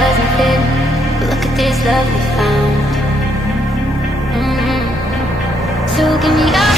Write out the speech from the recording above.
was nothing. But look at this love we found. Mm -hmm. So give me up.